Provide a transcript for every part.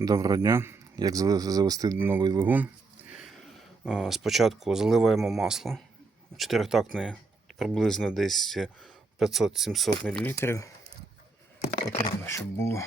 Доброго дня. Як завести новий двигун? Спочатку заливаємо масло. Чотирьохтактне приблизно десь 500-700 мл. Потрібно, щоб було.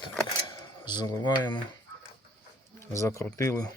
Так. Заливаємо. Закрутили.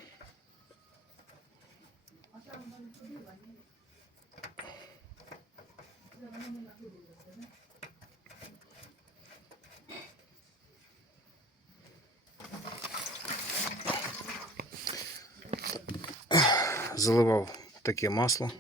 Заливав таке масло.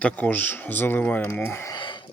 Також заливаємо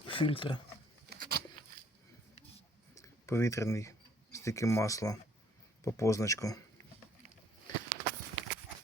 фільтр повітряний таким маслом по позначку.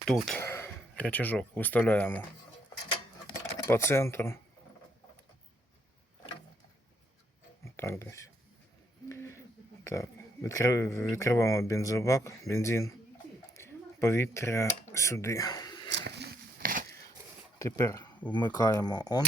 Тут рычажок виставляємо по центру. Так десь. Так. Відкриваємо бензобак, бензин повітря сюди. Тепер вмикаємо он.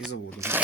І заводимо.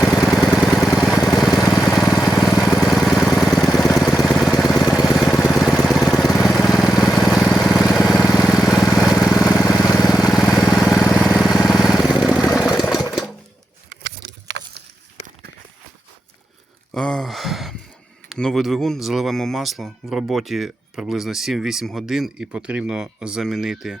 Новий двигун, заливаємо масло. В роботі приблизно 7-8 годин і потрібно замінити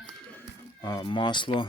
масло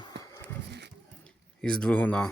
із двигуна.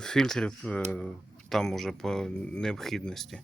Фільтрів е, там уже по необхідності.